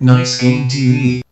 Nice Game TV.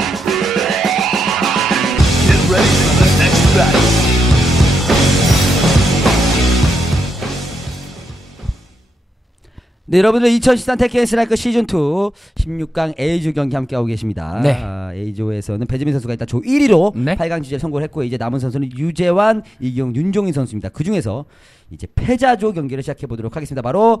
네, 여러분들 2013 테kken 스라이크 시즌 2 16강 A조 경기 함께하고 계십니다. 네. 아, A조에서는 배지민 선수가 일단 조 1위로 네. 8강 주제 성공을 했고 이제 남은 선수는 유재환, 이경, 윤종인 선수입니다. 그 중에서 이제 패자조 경기를 시작해 보도록 하겠습니다. 바로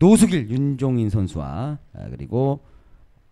노수길, 윤종인 선수와 아, 그리고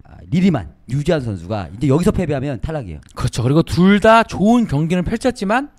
아, 리리만, 유재환 선수가 이제 여기서 패배하면 탈락이에요. 그렇죠. 그리고 둘 다 좋은 경기는 펼쳤지만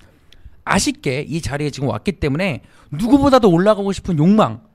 아쉽게 이 자리에 지금 왔기 때문에 누구보다도 올라가고 싶은 욕망.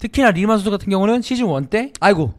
특히나 리만 선수 같은 경우는 시즌 1 때 아이고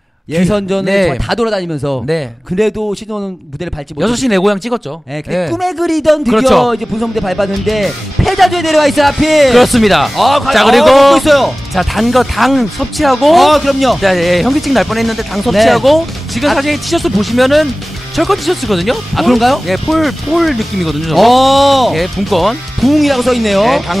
예선전을 네. 정말 다 돌아다니면서 네. 그래도 시즌 무대를 밟지 못했 6시 내 고향 찍었죠. 예, 그 예. 꿈에 그리던 드디어 그렇죠. 이제 무대 밟았는데 패자조에 내려와 있어 하필. 그렇습니다. 아, 과- 자, 어, 그리고 먹고 있어요. 자, 단거 당 섭취하고 어, 그럼요. 자, 예, 현기증 날 뻔했는데 당 섭취하고 지금 사실 티셔츠 보시면은 철권 티셔츠거든요. 아, 폴- 그런가요? 예, 폴, 폴 느낌이거든요. 저거. 어, 예, 분권. 붕이라고 써 있네요. 예, 당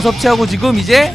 섭취하고 지금 이제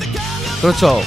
그렇죠.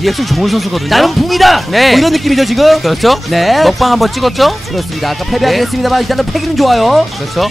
리액션 좋은 선수거든요. 나는 붕이다. 네. 뭐 이런 느낌이죠 지금. 그렇죠. 네. 먹방 한번 찍었죠. 그렇습니다. 아까 패배하긴 네. 했습니다만 일단은 패기는 좋아요. 그렇죠.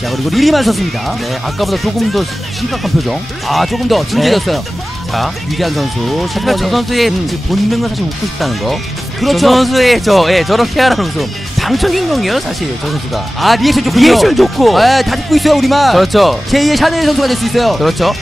자 그리고 리리만 선수입니다. 네, 아까보다 조금 더 심각한 표정. 아 조금 더 진지해졌어요. 자, 유지한 선수. 하지만 저 선수의 그 본능은 사실 웃고 싶다는 거. 그렇죠. 저 선수의 저 예, 저런 쾌활한 웃음. 방청객용이에요, 사실 저 선수가. 아 리액션 좋군요. 리액션 좋고. 아, 다 듣고 있어요 리리만. 그렇죠. 제2의 샤넬 선수가 될 수 있어요. 그렇죠.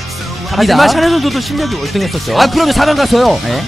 갑니다. 하지만 샤넬 선수도 실력이 월등했었죠. 아 그럼요 4강 갔어요. 네.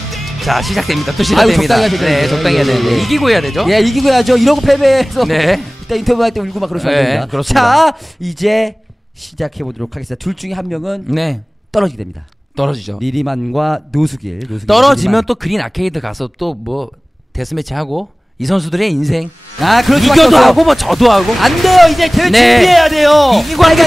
자, 시작됩니다. 또 아유, 시작됩니다. 적당히 하셔야 네, 되는데. 적당히 해야 예, 되는데. 예. 이기고 해야 되죠. 예 이기고 해야죠. 이러고 패배해서 네. 이따 인터뷰 할 때 울고 막 그러시면 네, 안 됩니다. 그렇습니다. 자, 이제 시작해 보도록 하겠습니다. 둘 중에 한 명은 네. 떨어지게 됩니다. 떨어지죠. 리리만과 노수길. 노수길 떨어지면 리리만. 또 그린 아케이드 가서 또 뭐 death match 하고 이 선수들의 인생 아, 수밖에 이겨도. 하고 뭐 저도 하고 안 돼요. 이제 대회 네. 준비해야 돼요. 이기고 하는 게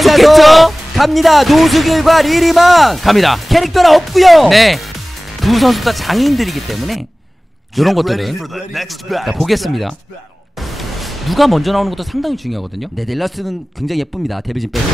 좋겠죠? 갑니다. 노수길과 리리만 갑니다. 캐릭터는 없고요. 네. 두 선수 다 장인들이기 때문에 이런 것들은 자. 보겠습니다. 누가 먼저 나오는 것도 상당히 중요하거든요. 네, 넬라스는 굉장히 예쁩니다. 데빌진 빼고.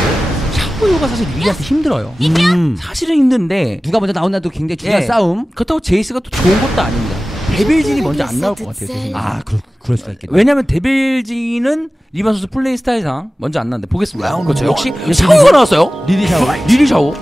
샤오유가 사실 리리한테 힘들어요. 음. 사실은 힘든데 누가 먼저 나온다도 굉장히 중요한 예. 싸움. 그렇다고 제이시가 또 좋은 것도 아닙니다. 데빌진이 먼저 안 나올 것 같아요. 제 생각에. 아, 그럴, 그럴 수가 있겠네. 왜냐면 데빌진은 리리만 선수 플레이 스타일상 먼저 안 나는데 보겠습니다. 그렇죠. 원. 역시 샤오가 나왔어요. 리리 샤오. 리리 샤오.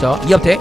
자, 이합태.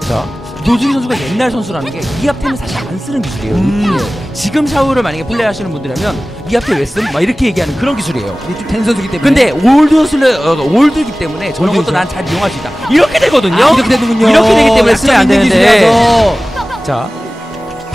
자, 노준희 선수가 옛날 선수라는 게 이합태는 사실 안 쓰는 기술이에요. 음. 예. 지금 샤오를 만약에 플레이하시는 분들이라면 이합태 왜 쓴? 막 이렇게 얘기하는 그런 기술이에요. 좀된 선수기 때문에. 근데 old 슬레 어, old기 때문에 저런 것도. 난 잘 이용할 수 있다. 이렇게 되거든요. 아, 이렇게 되는군요. 이렇게 되기 때문에 쓰면 안 되는데. 기술이라서. 자,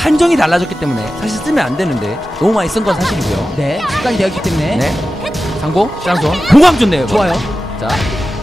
판정이 달라졌기 때문에 사실 쓰면 안 되는데 너무 많이 쓴 건 사실이고요. 네, 습관이 되었기 때문에. 네. 상고, 쌍손, 보강 좋네요. 이거. 좋아요. 자,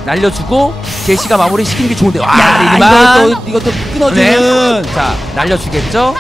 날려주고 제시가 마무리 시키는 게 좋은데. 와, 야, 리리만. 이것도 이것도 끊어주는. 네. 자, 날려주겠죠.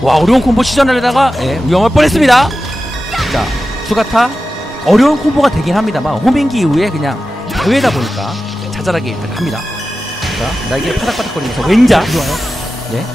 와, 어려운 콤보 시전하려다가 예, 위험할 뻔했습니다. 자, 추가타. 어려운 콤보가 되긴 합니다만 호밍기 이후에 그냥 대회다 보니까 자잘하게 일단 합니다. 자, 날개 파닥파닥거리면서 왼자. 좋아요. 네.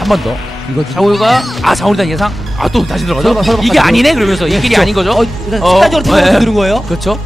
한 번 더. 이거 샤오유가 아 자오리단 예상 아 또 다시 들어가죠 이게 바꿔주고. 아니네 그러면서 이 길이 그렇죠. 아닌 거죠 어, 일단 어, 들어가서 네. 들은 거예요. 그렇죠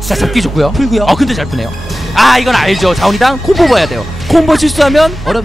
자 잡기 좋고요 풀고요. 어 근데 잘 푸네요 아 이건 알죠 자오리단 콤보 봐야 돼요 콤보 실수하면 어렵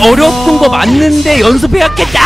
어렵군 거 맞는데 연습해야겠다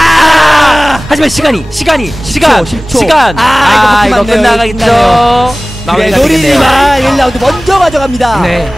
하지만 시간이 시간이 시간 10초. 시간 아, 이거 이거 바뀌면 안 돼요. 끝나가겠죠 그래, 되겠네요. 노리리만 1라운드 먼저 가져갑니다. 네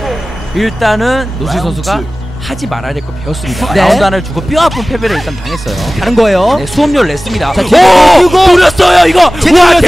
일단은 노수 선수가 투. 하지 말아야 될 거 배웠습니다 네. 라운드 하나를 주고 뼈 아픈 패배를 일단 당했어요 가는 거예요. 네, 수업료를 냈습니다. 자, 오! 노렸어요, 이거! 제대로.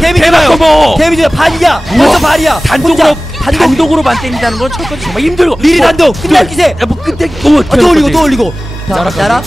데미지 봐요. 콤보! 데미지가 반이야. 벌써 반이야. 단독으로, 단독. 단독으로 반때린다는 건 첫 번째 정말 힘들고. 미리 어, 단독. 끝날 또, 기세. 야, 뭐, 끝내, 오, 어, 또 올리고 또 올리고. 자. 따라.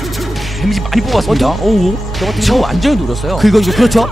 데미지 많이 뽑았습니다. 오, 지금 완전히 노렸어요. 긁어 이거 그렇죠.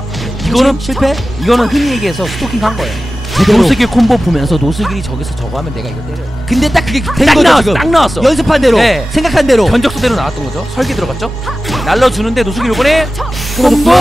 이거는 실패. 이거는 흔히 얘기해서 스토킹 한 거예요. 제대로. 노스길 콤보 보면서 노스길이 저기서 저거 하면 내가 이거 때려. 근데 딱 그게 된 딱 거죠 나왔어, 지금. 딱 나왔어. 연습한 대로, 네. 생각한 대로. 견적서대로 나왔던 거죠. 설계 들어갔죠. 날려주는데 노스길 요번에 콤보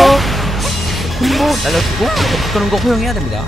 콤보. 날려주고 그런 거 허용해야 됩니다.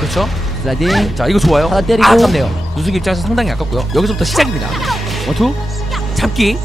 그렇죠. 슬라이딩. 자 이거 좋아요. 하나 때리고. 아, 아깝네요. 노숙 입장에서 상당히 아깝고요. 여기서부터 시작입니다. 원투 잡기.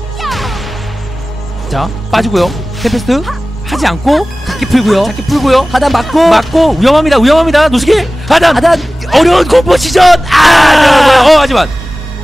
자 빠지고요. tempest 하지 않고 잡기 풀고요. 잡기 풀고요. 하단 맞고. 맞고 위험합니다. 위험합니다. 노숙이 하단 하단. 어려운 콤보 시전. 아 들어가고요. 어 하지만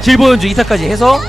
질보연주 2타까지 해서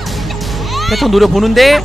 패턴 노려 보는데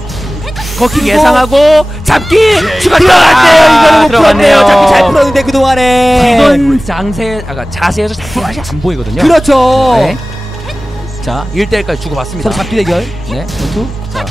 거기 예상하고 잡기 추가 들어갔대요. 이거는 못 들어갔네요. 풀었네요. 잡기 잘 풀었는데 그 동안에. 이건 장세 아까 자세에서 잡기가 안 보이거든요. 그렇죠. 네. 자, 1대1까지 주고받습니다. 서로 잡기 대결. 네, 원투. 자,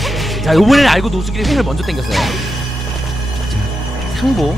자, 요번에는 알고 노수길이 횡을 먼저 당겼어요. 자, 상보,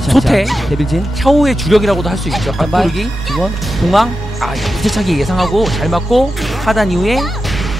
소태. 데빌진. 샤오의 주력이라고도 할 수 있죠. 한발 앞구르기, 두 번. 공항, 아, 부채차기 예상하고 잘 맞고 하단 이후에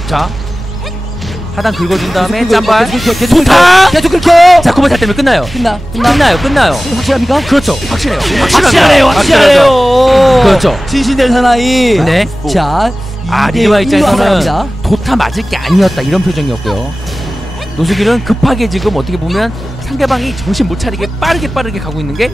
자, 하단 긁어준 다음에 계속. 짬발. 계속 긁혀. 계속 좋다! 긁혀. 계속 긁혀. 자, 그만 잘 때면 끝나요. 끝나. 끝나. 끝나요, 끝나요. 확실합니까? 그렇죠, 확실해요. 확실하네요. 확실하네요. 그렇죠. 진실된 사나이. 네. 자. 아, 일로 입장에서는. 도타 맞을 게 아니었다 이런 표정이었고요. 노수길은 급하게 지금 어떻게 보면 상대방이 정신 못 차리게 빠르게 빠르게 가고 있는 게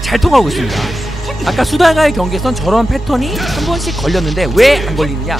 잘 통하고 있습니다. 아까 수다가의 경기에선 저런 패턴이 한 번씩 걸렸는데 왜 안 걸리느냐?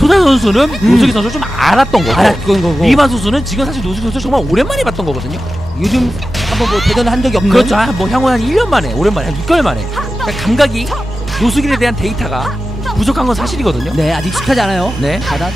수다 선수는 노수길 선수 좀 알았던 거고 음. 알았던 거고. 리만 선수는 지금 사실 노수길 선수 정말 오랜만에 봤던 거거든요. 요즘 한번 뭐 대전 한 적이 없는. 그렇죠. 한, 뭐 향후 한 1년 만에 오랜만에 한 6개월 만에 그러니까 감각이 노수길에 대한 데이터가 부족한 건 사실이거든요. 네, 아직 익숙하지 않아요. 네. 하단.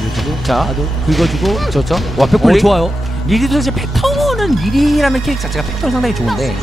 긁어주고. 자. 나도 긁어주고. 그렇죠. 와, 오, 백골리 좋아요. 리리도 사실 패턴은 리리라는 캐릭 자체가 패턴 상당히 좋은데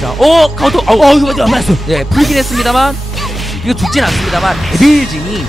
자, 어, 카운터, 어, 어, 이거 맞아. 맞았어. 네, 풀긴 했습니다만 이거 죽진 않습니다만 데빌진이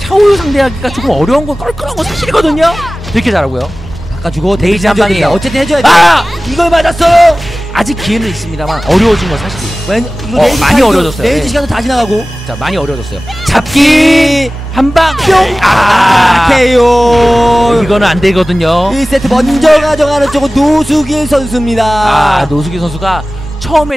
샤오유 상대하기가 조금 어려운 거 껄끄러운 거 사실이거든요. 되게 잘하고요. 바꿔주고 rage 한. 방이에요. 어쨌든 해줘야 돼. 아! 이걸 맞았어요. 아직 기회는 있습니다만 어려워진 건 사실이에요. 웬, 이거 어, rage 많이 시간도- 어려워졌어요. rage 네. 시간도 다 지나가고. 자, 많이 어려워졌어요. 잡기. 한 방, 뿅! 아, 아, KO. 이거는 안 되거든요. 1세트 먼저 가져가는 쪽은 노수길 선수입니다. 아, 노수길 선수가 처음에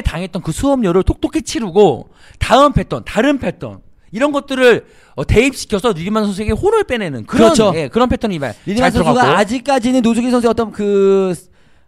당했던 그 수업료를 톡톡히 치르고 다음 패턴, 다른 패턴 이런 것들을 어, 대입시켜서 리리만 선수에게 혼을 빼내는 그런 그렇죠. 예, 그런 패턴이 잘 리리만 선수가 들어갔고. 아직까지는 노수길 선수의 어떤 그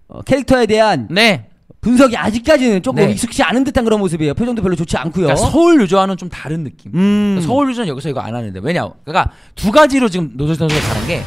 어, 캐릭터에 대한 네. 분석이 아직까지는 조금 네. 익숙치 않은 듯한 그런 모습이에요. 표정도 별로 좋지 않고요. 그러니까 서울 유저와는 좀 다른 느낌. 음. 서울 유저는 여기서 이거 안 하는데 왜냐? 그러니까 두 가지로 지금 노수길 선수가 잘한 게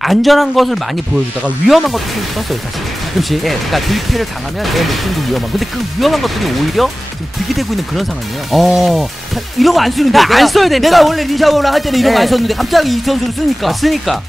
안전한 것을 많이 보여주다가 위험한 것도 썼어요 사실. 가끔씩. 예, 그러니까 들패를 당하면 내 목숨도 위험한. 근데 그 위험한 것들이 오히려 지금 득이 되고 있는 그런 상황이에요. 어, 사- 이런 거 안 쓰는데. 야, 안 써야 되니까. 내가 원래 리샤오를 할 때는 이런 거 네. 안 썼는데 갑자기 이 선수를 쓰니까. 아, 쓰니까.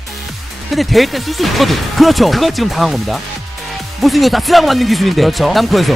근데 대회 때 쓸 수 있거든. 그렇죠. 그걸 지금 당한 겁니다. 무슨 이거 다 쓰라고 만든 기술인데. 그렇죠. 남코에서.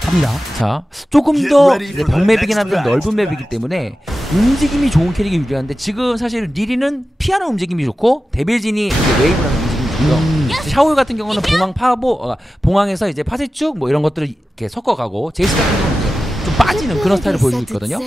갑니다. 자, 조금 더 병맵이긴 round. 넓은 맵이기 때문에 움직임이 좋은 캐릭이 유리한데 지금 사실 리리는 피하는 움직임이 좋고 데빌진이 이제 웨이브라는 움직임이 좋고요. 음. 샤오유 같은 경우는 봉황 파보, 어, 봉황에서 이제 파쇄축 뭐 이런 것들을 이렇게 섞어가고 제이스 같은 경우는 좀 빠지는 그런 스타일을 보여주고 있거든요.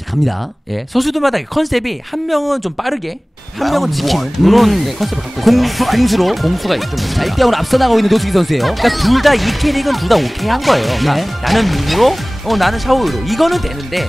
자, 갑니다. 예, 선수들마다 컨셉이 한 명은 좀 빠르게, 한 명은 Round 지키는 one. 그런 음. 예, 컨셉을 갖고 공, 있어요. 공수로. 공수가 좀 자, 있습니다. 1대0으로 앞서 나가고 있는 노수길 선수예요. 그러니까 둘 다 이 캐릭은 둘 다 오케이 한 거예요. 그러니까 네. 나는 미니로, 어 나는 샤오유로 이거는 되는데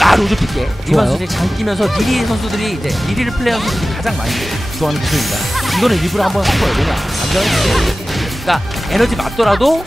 아 로즈 픽게 좋아요. 이번 선수들이 장 끼면서 리리 선수들이 이제 리리를 플레이하는 선수들이 가장 많이 좋아하는 기술입니다. 이거는 일부러 한번 한 거예요. 왜냐 안전해. 그러니까 에너지 맞더라도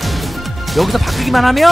여기서 바꾸기만 하면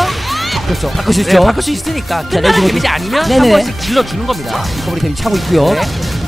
그렇죠. 바꿀 수 네, 있죠. 바꿀 수 있으니까 자, 끝나는 rage 데미지 아니면 네네. 한 번씩 질러주는 겁니다. recovery 데미 차고 있고요. 네.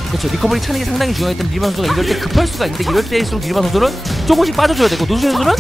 그렇죠. recovery 차는 게 상당히 중요했던 리만 선수가 이럴 때 급할 수가 있는데 이럴 때일수록 리만 선수는 조금씩 빠져줘야 되고 노수 선수는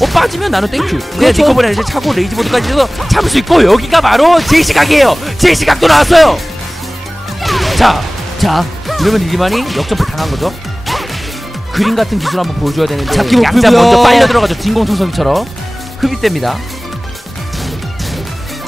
어 빠지면 나는 thank you. 네, 그렇죠. recovery 이제 차고 rage mode까지 해서 잡을 수 있고 여기가 바로 제이시 각이에요. 제이시 각도 나왔어요. 자, 자, 이러면 리만이 역전패 당한 거죠. 그림 같은 기술 한번 보여줘야 되는데 잡기 못 풀고요. 먼저 빨려 들어가죠. 진공청소기처럼 흡입됩니다.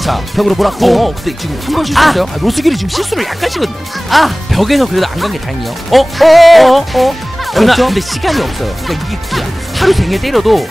자, 벽으로 몰았고. 어, 어, 근데 지금 한 번 실수했어요. 아, 노수길이 지금 실수를 약간씩은 아! 벽에서 그래도 안 간 게 다행이에요. 어, 어! 어, 어. 그러나 그렇죠? 근데 시간이 없어요. 그러니까 이게 진짜 하루 종일 때려도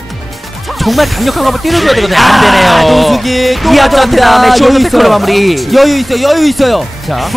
정말 강력한 거 한번 때려줘야 되거든요. 안 되네요. 아, 노수길 또 이하자한테 가져갑니다. 다음에 쇼트 여유 태클로. 마무리. 여유 있어, 여유 있어요. 자,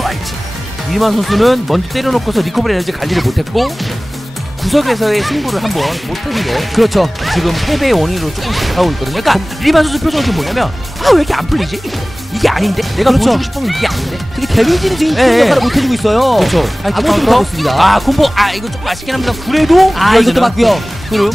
이만 선수는 먼저 때려놓고서 recovery 에너지 관리를 못했고 구석에서의 승부를 한번 못하는 게 그렇죠. 지금 패배의 원인으로 조금씩 다가오고 있거든요. 그러니까 리만 선수 표정이 뭐냐면 아 왜 이렇게 안 풀리지? 이게 아닌데 내가 그렇죠. 보여주고 싶은 건 이게 아닌데. 특히 데미지는 지금 예, 큰 예. 역할을 못 해주고 있어요. 그렇죠. 아무것도 못하고 있습니다. 아 콤보 아 이거 좀 아쉽긴 합니다. 그래도 아, 이것도 맞고요. 흐름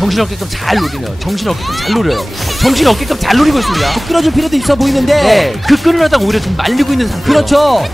정신없게끔 잘 노리네요. 정신없게끔 잘 노려요. 정신없게끔 잘 노리고 있습니다. 끌어줄 필요도 있어 보이는데. 네, 그 끈을 오히려 좀 말리고 있는 상태. 그렇죠.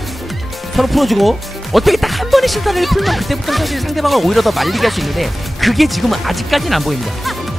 서로 풀어주고. 어떻게 딱 한 번의 실타래를 풀면 그때부터 사실 상대방을 오히려 더 말리게 할 수 있는데 그게 지금은 아직까지는 안 보입니다.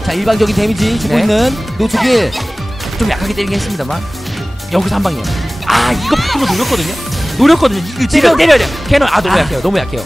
자, 일방적인 데미지 주고 네. 있는 노수길. 좀 약하게 때리긴 했습니다만 여기서 한 방이에요. 아 이거 바꾸는 거 노렸거든요. 노렸거든요. 이거 지금 때려야 돼. cannon 아 너무 약해요. 너무 약해요.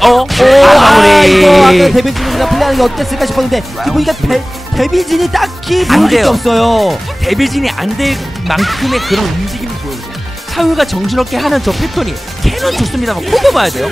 어, 오, 아, 아, 마무리. 이거 아까 데빌진이가 플레이하는 게 어땠을까 싶었는데 보니까 데, 데빌진이 딱히 안 보여줄 게 돼요. 없어요. 데빌진이 안 될 만큼의 그런 움직임을 보여주죠. 사유가 정신없게 하는 저 패턴이 캐논 좋습니다만 콤보 봐야 돼요.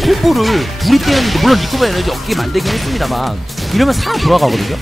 콤보를 둘이 때렸는데 물론 recover 에너지 없게 만들긴 했습니다만 이러면 살아 돌아가거든요.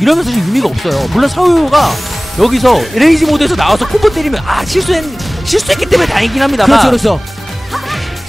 이러면 사실 의미가 없어요. 물론 사유가 여기서 rage mode에서 나와서 콤보 때리면 아 실수했 실수했기 때문에 다행이긴 합니다만 그렇죠, 그렇죠.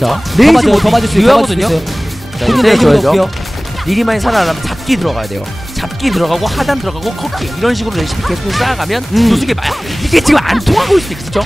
자더 레이지 모드 더 맞을 수 있어요. 유효하거든요. 레이지도 때려줘야죠. 없고요. 리리만이 살아나면 잡기 들어가야 돼요. 잡기 들어가고 하단 들어가고 컵기 이런 식으로 레시피 계속 쌓아가면 음. 노숙이 마 이게 지금 안 통하고 있을 때 그죠?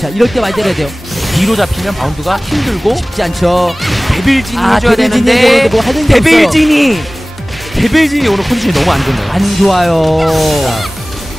자, 이럴 때 많이 때려야 돼요. 뒤로 잡히면 바운드가 힘들고 쉽지 않죠. 데빌진이 아, 해줘야 데빌진이 되는데 뭐 하는 게 데빌진이 데빌진이 오늘 컨디션이 너무 안 좋네요. 안 좋아요.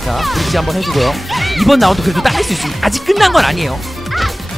자, 브릿지 한번 해주고요. 이번 라운드 그래도 따낼 수 있습니다. 아직 끝난 건 아니에요.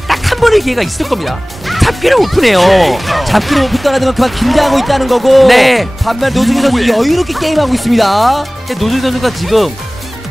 딱 한 번의 기회가 있을 겁니다. 잡기를 오픈해요. 잡기를 못 푼다라는 건 그만 긴장하고 있다는 거고. 네. 반면 노승희 선수 여유롭게 게임하고 있습니다. 노준 선수가 지금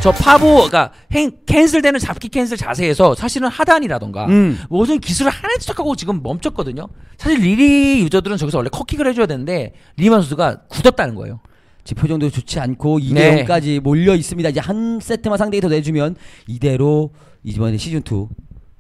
저 파보, 그러니까 행, cancel되는 잡기 cancel 자세에서 사실은 하단이라던가 음. 모든 기술을 하나씩 시작하고 지금 멈췄거든요. 사실 리리 유저들은 저기서 원래 cut kick을 해줘야 되는데 리만 선수가 굳었다는 거예요. 지금 표정도 좋지 않고 2대 네. 0까지 몰려 있습니다. 이제 한 세트만 상대에 더 내주면 이대로 이번에 시즌 2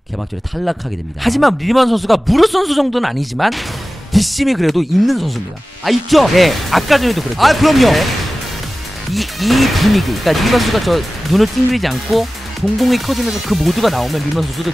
개막전에 탈락하게 됩니다. 하지만 리만 선수가 무릎 선수 정도는 아니지만 뒷심이 그래도 있는 선수입니다. 아 있죠. 네, 아까 전에도 그랬죠. 아 그럼요. 네. 이, 이 분위기, 그러니까 리만 선수가 저 눈을 찡그리지 않고 동공이 커지면서 그 모두가 나오면 리만 선수도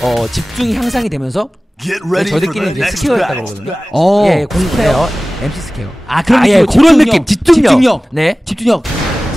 어, 집중이 향상이 되면서 저희들끼리 the 이제 스퀘어였다고. 그러거든요. 어. 예, 공스퀘어, MC Square. 아 그럼 예, 이거 그런 느낌, 집중력. 집중력. 네. 집중력.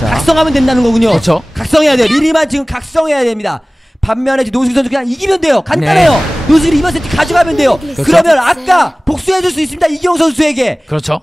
자, 각성하면 된다는 거군요. 그렇죠. 각성해야 돼요. 리리만 지금 각성해야 됩니다. 반면에 노승희 선수 그냥 이기면 돼요. 간단해요. 네. 노승이 이번 세트 가져가면 돼요. 그렇죠. 그러면 아까 복수해줄 수 있습니다. 이경 선수에게 그렇죠.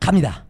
갑니다.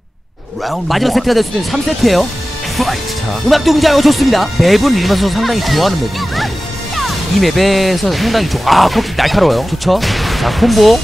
마지막. 세트가 될 수도 있는 3세트예요. Fight. 자, 음악도 굉장하고 좋습니다. 맵은 리만 선수 상당히 좋아하는 맵입니다. 이 맵에서 상당히 좋아. 아, 거기 날카로워요. 좋죠. 자, 콤보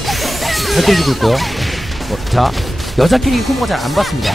잘 때려주고 있고요. 어, 자, 여자 캐릭 콤보가 잘 안 봤습니다.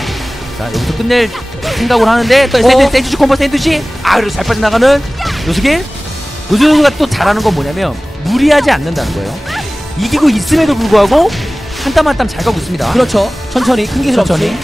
자, 여기서 끝낼 생각을 하는데 또 어? 샌드, 샌드위치 콤보 샌드위치 아, 그리고 잘 빠져나가는 요스길 요즘 선수가 또 잘하는 건 뭐냐면 무리하지 않는다는 거예요. 이기고 있음에도 불구하고 한 땀 한 땀 잘 가고 있습니다. 그렇죠. 천천히 큰 기술 천천히.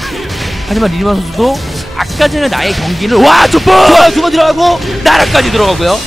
하지만 리만 선수도 아까 전에 나의 경기는 와 좋아요. 두번 들어가고. 나락까지 들어가고요.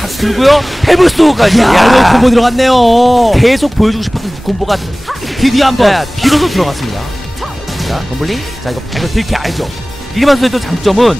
각 들고요. Heaven's Door까지. 야, 야, 콤보 들어갔네요. 계속 보여주고 싶었던 이 콤보가 드디어 한 번. 자, 비로소 들어갔습니다. 자, 덤블링. 자, 이거 이거 딜캐 알죠? 리만 선수의 또 장점은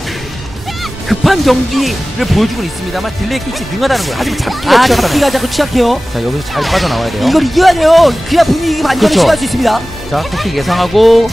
급한 경기를 보여주고 있습니다만 delay catch 능하다는 거예요. 하지만 잡기가 아, 잡기가 자꾸 취약해요. 자, 여기서 잘 빠져나와야 돼요. 이걸 이겨야 돼요. 그냥 분위기 반전을 그렇죠. 시도할 수 있습니다. 자, 코킥 예상하고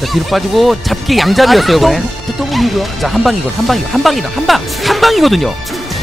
자, 뒤로 빠지고 잡기 양잡기였어요, 아, 이번엔. 또, 또 물고요. 자, 한 방이 한 방이다. 한 방. 한 방이거든요.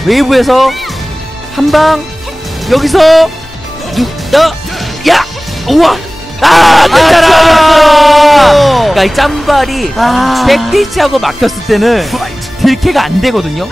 웨이브에서 한 방. 여기서 누, 어, 야, 우와, 아, 끝자라. 좋았어. 그러니까 이 짬발이 아. back dash하고 막혔을 때는. 딜캐가 안 되거든요.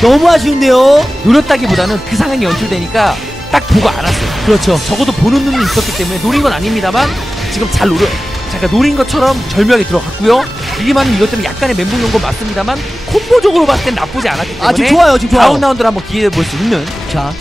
너무 아쉬운데요. 노렸다기보다는 그 상황이 연출되니까 딱 보고 알았어요. 그렇죠. 적어도 보는 눈은 있었기 때문에 노린 건 아닙니다만 지금 잘 노려. 자, 그러니까 노린 것처럼 절묘하게 들어갔고요. 리리만은 이것 때문에 약간의 멘붕 온 건 맞습니다만 콤보적으로 봤을 땐 나쁘지 않았기 때문에 아, 지금 좋아요. 지금 좋아요. 다음 라운드를 한번 기회해 볼 수 있는 자,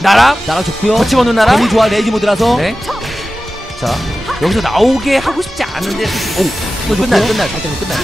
나락 나락 좋고요. 거침없는 나락. 데미 좋아. rage mode라서. 네. 자 여기서 나오게 하고 싶지 않은데 사실 오 끝나요. 끝나요 잘 되면 끝나요.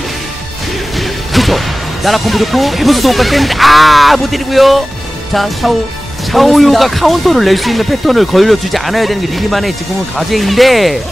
그렇죠. 나락 콤보 좋고. Heaven's Door까지 때문에 아못 때리고요. 자, 샤오. 샤오유가 카운터를 낼 수 있는 패턴을 걸려주지 않아야 되는 게 리리만의 지금은 과제인데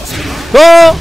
어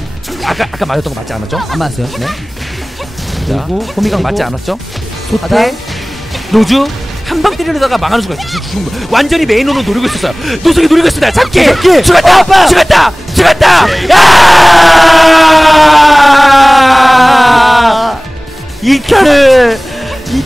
아까 아까 맞았던 거 맞지 않았죠? 안 맞았어요. 네. 자 그리고 호미강 맞지 않았죠? 소태. 로즈 한 방 때리려다가 망하는 있어. 죽은 거. 완전히 메인으로 노리고 있었어요. 노숙이 노리고 있습니다. 잡기. 잡기. 죽었다. 어. 죽었다. 죽었다. 야!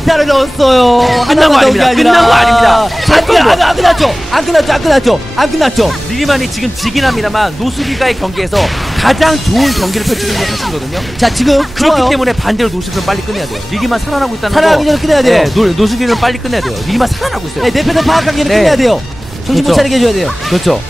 이탈을 넣었어요. 끝난 거 아닙니다. 끝난 거 아닙니다. 안, 끝, 안, 안 끝났죠. 안 끝났죠. 안 끝났죠. 안 끝났죠. 리리만이 지금 지긴 합니다만 노숙이가의 경기에서 가장 좋은 경기를 펼치는 게 사실이거든요. 자 지금 그렇기 좋아요. 때문에 반대로 노숙이는 빨리 끝내야 돼요. 리리만 살아나고 있다는 살아나기 거. 전에 끝내야 돼요. 네, 노, 노숙이는 빨리 끝내야 돼요. 리리만 살아나고 있어요. 네, 내 패턴 파악하기 전에 네. 끝내야 돼요. 정신 못 그렇죠. 차리게 해줘야 돼요. 그렇죠.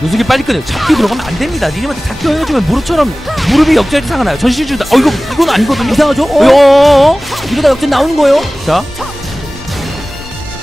노숙이 빨리 끝내요. 잡기 들어가면 안 됩니다. 리리만한테 잡기 해주면 무릎처럼 무릎이 역전이 상하나요. 전신 주다. 어 이거 이건 아니거든요. 이상하죠? 어? 어? 어? 이러다 역전 나오는 거예요. 자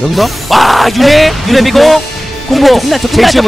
여기서 와 윤혜 윤혜 미고 콤보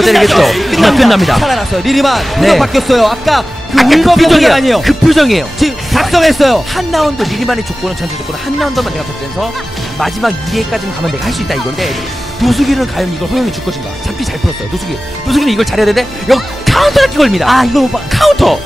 때리겠죠. 이만 끝납니다. 살아났어요. 리리만 네. 바뀌었어요. 아까 그그 울먹이 표정이 표정이에요. 아니에요. 그 표정이에요. 지금 각성했어요. 한 라운드 리리만의 조건은 전체 조건은 한 라운드만 내가 덧대서 마지막 2회까지는 가면 내가 할 수 있다 이건데 노숙이는 과연 이걸 허용해 줄 것인가 잡기 잘 풀었어요 노숙이 노숙이는 이걸 잘해야 되는데 여기 카운터 잡기 걸립니다 아 이거 못 봐. 카운터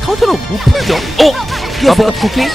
카운터를 못 풀죠 어? 나보다 cut kick?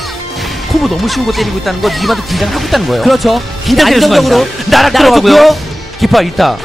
콤보 너무 쉬운 거 때리고 있다는 건 리리만도 긴장을 하고 있다는 거예요 그렇죠. 긴장되는 안정적으로 순간입니다. 나락. 들어가고요 깃발 있다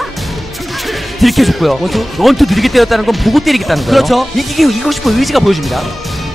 딜캐 줬고요 원투. 원투 느리게 때렸다는 건 보고 때리겠다는 거예요 그렇죠. 이기고 이기고 싶은 의지가 보여집니다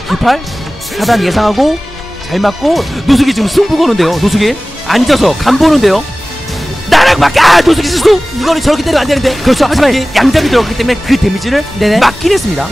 깃발 사단 예상하고 잘 맞고 노숙이 지금 승부 거는데요 노숙이 앉아서 간 보는데요 나락 막아 노숙이 실수 이거는 저렇게 때리면 안 되는데. 그렇죠 하지만 잡기. 양잡기 들어갔기 때문에 그 데미지를 네네. 막긴 했습니다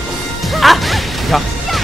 아 자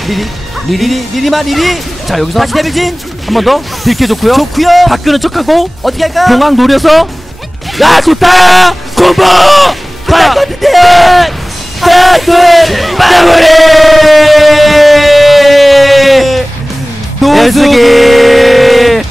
리리 리리 리리 리리만 리리. 자 여기서 다시 데빌진. 한 번 더 딜캐 줬고요 좋고요. 바꾸는 척하고 어떻게 할까? 공항 노려서 야 좋다 콤보 것 같은데. 마무리 노숙이.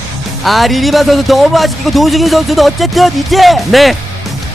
아 리리만 선수 너무 아쉽고 노숙이 선수는 어쨌든 이제 네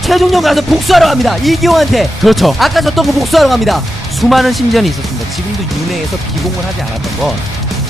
최종전 가서 복수하러 갑니다. 이기용한테. 그렇죠 아까 졌던 거 복수하러 갑니다. 수많은 심전이 있었습니다 지금도 윤회에서 비공을 하지 않았던 건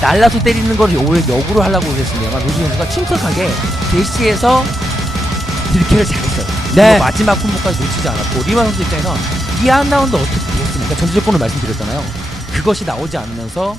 날라서 때리는 걸 오히려 역으로 하려고 그랬습니다만 노숙이 선수가 침착하게 대시에서 딜캐를 잘했어요 네. 마지막 콤보까지 놓치지 않았고 리만 선수 입장에서 이 한 라운드 어떻게 되겠습니까 전체조건을 말씀드렸잖아요 그것이 나오지 않으면서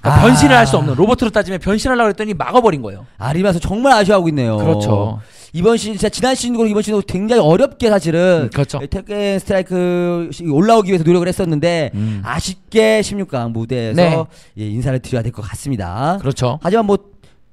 그러니까 아. 변신을 할 수 없는 로버트로 따지면 변신하려고 했더니 막아버린 거예요 아 선수 정말 아쉬워하고 있네요. 그렇죠. 이번 시즌 진짜 지난 시즌도 이번 시즌도 굉장히 어렵게 사실은 음, 그렇죠. 테kken 스트라이크 시- 올라오기 위해서 노력을 했었는데 음. 아쉽게 16강 무대에서 네. 예, 인사를 드려야 될 것 같습니다. 그렇죠 하지만 뭐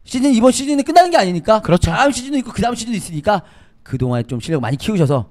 시즌 이번 시즌이 끝나는 게 아니니까 그렇죠. 다음 시즌도 있고 그 다음 시즌도 있으니까 그 동안에 좀 실력 많이 키우셔서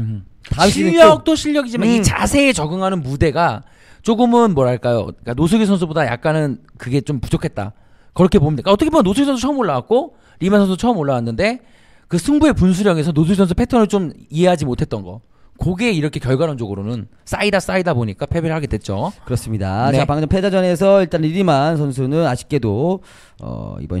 다음 시즌에 실력도 실력이지만 음. 이 자세에 적응하는 무대가 조금은 뭐랄까요 그러니까 노숙이 선수보다 약간은 그게 좀 부족했다 그렇게 보면 돼 그러니까 어떻게 보면 노숙이 선수 처음 올라왔고 리만 선수 처음 올라왔는데 그 승부의 분수령에서 노숙이 선수 패턴을 좀 이해하지 못했던 거 그게 이렇게 결과론적으로는 쌓이다 쌓이다 보니까 패배를 하게 됐죠 그렇습니다. 네. 자 방금 패자전에서 일단 리리만 선수는 아쉽게도 어, 이번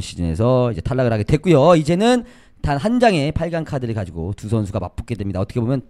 시즌에서 이제 탈락을 하게 됐고요. 이제는 단 한 장의 8강 카드를 가지고 두 선수가 맞붙게 됩니다. 어떻게 보면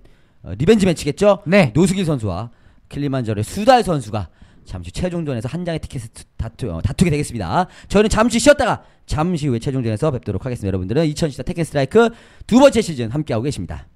어, revenge match겠죠. 네 노스길 선수와 킬리만저의 수달 선수가 잠시 최종전에서 한 장의 티켓을 다투, 어, 다투게 되겠습니다. 저희는 잠시 쉬었다가 잠시 후에 최종전에서 뵙도록 하겠습니다. 여러분들은 2014 Tekken Strike 두 번째 시즌 함께하고 계십니다.